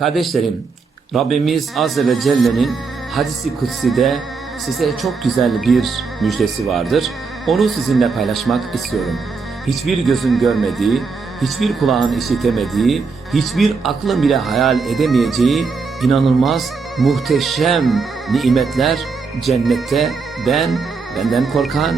Kardeşlerim, Rabbimiz Azze ve Celle'nin hadisi kutsi'de size çok güzel bir müjdesi vardır. Onu sizinle paylaşmak istiyorum. Hiçbir gözün görmediği, hiçbir kulağın işitemediği, hiçbir aklın bile hayal edemeyeceği inanılmaz, muhteşem nimetler cennette ben, benden korkan,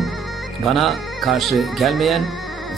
bana karşı gelmeyen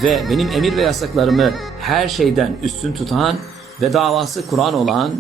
ve benim emir ve yasaklarımı her şeyden üstün tutan ve davası Kur'an olan,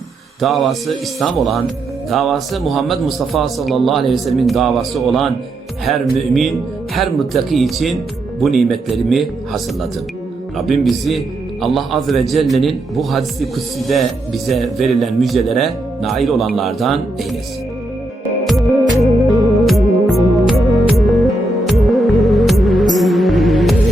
davası İslam olan, davası Muhammed Mustafa sallallahu aleyhi ve sellemin davası olan her mümin, her muttaki için bu nimetlerimi hazırladım. Rabbim bizi Allah Azze ve Celle'nin bu hadisi kutside bize verilen müjdelere nail olanlardan eylesin.